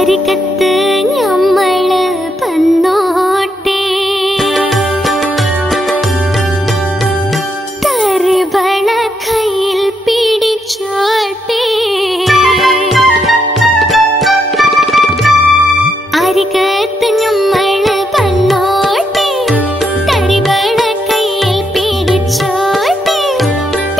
അരികത്ത് ഞാൻ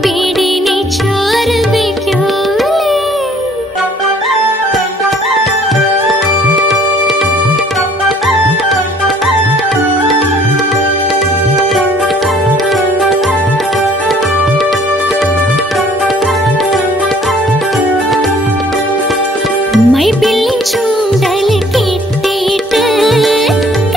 be